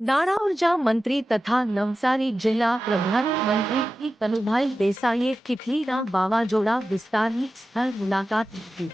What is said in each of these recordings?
નાણાં ઊર્જા મંત્રી તથા નવસારી જિલ્લા પ્રભારી મંત્રી કનુભાઈ દેસાઈએ ચીખલીના વાવાઝોડા વિસ્તારની સ્થળ મુલાકાત લીધી.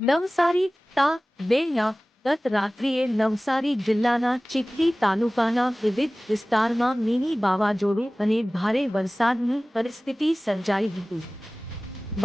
નવસારી તા બેના ગત રાત્રિએ નવસારી જિલ્લાના ચીખલી તાલુકાના વિવિધ વિસ્તારમાં મિની વાવાઝોડું અને ભારે વરસાદની પરિસ્થિતિ સર્જાઈ હતી.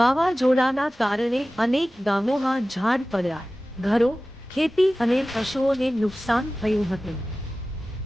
વાવાઝોડાના કારણે અનેક ગામોમાં ઝાડ પડ્યા. ઘરો, ખેતી અને પશુઓને નુકસાન થયું હતું.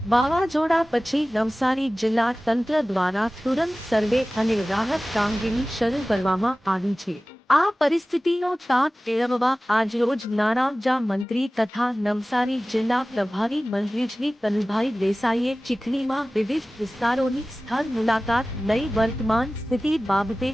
વાવાઝોડા પછી નવસારી જિલ્લા તંત્ર દ્વારા તુરંત સર્વે અને રાહત કામગીરી શરૂ કરવામાં આવી છે. આ પરિસ્થિતિનો તાક મેળવવા આજરોજ નાણાંજા મંત્રી તથા નવસારી જિલ્લા પ્રભારી મંત્રી શ્રી કનુભાઈ દેસાઈએ ચીખલીમાં વિવિધ વિસ્તારોની સ્થળ મુલાકાત લઈ વર્તમાન સ્થિતિ બાબતે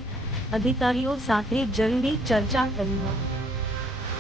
અધિકારીઓ સાથે જરૂરી ચર્ચા કરી.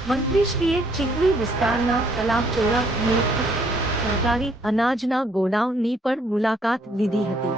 મંત્રીશ્રીએ ચીખલી વિસ્તારના અને સરકારી અનાજના ગોડાઉનની પણ મુલાકાત લીધી હતી.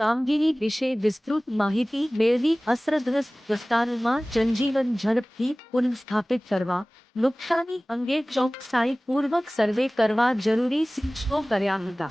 કામગીરી વિશે વિસ્તૃત માહિતી મેળવી અસરગ્રસ્ત વિસ્તારમાં જનજીવન ઝડપથી પુનઃસ્થાપિત કરવા, નુકસાની અંગે ચોકસાઈપૂર્વક સર્વે કરવા જરૂરી સૂચનો કર્યા હતા.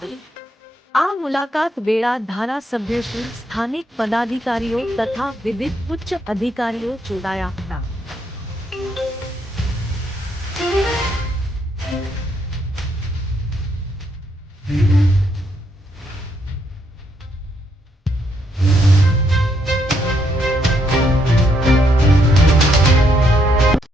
આ મુલાકાત વેળા ધારાસભ્યશ્રી સ્થાનિક પદાધિકારીઓ તથા વિવિધ ઉચ્ચ અધિકારીઓ જોડાયા હતા.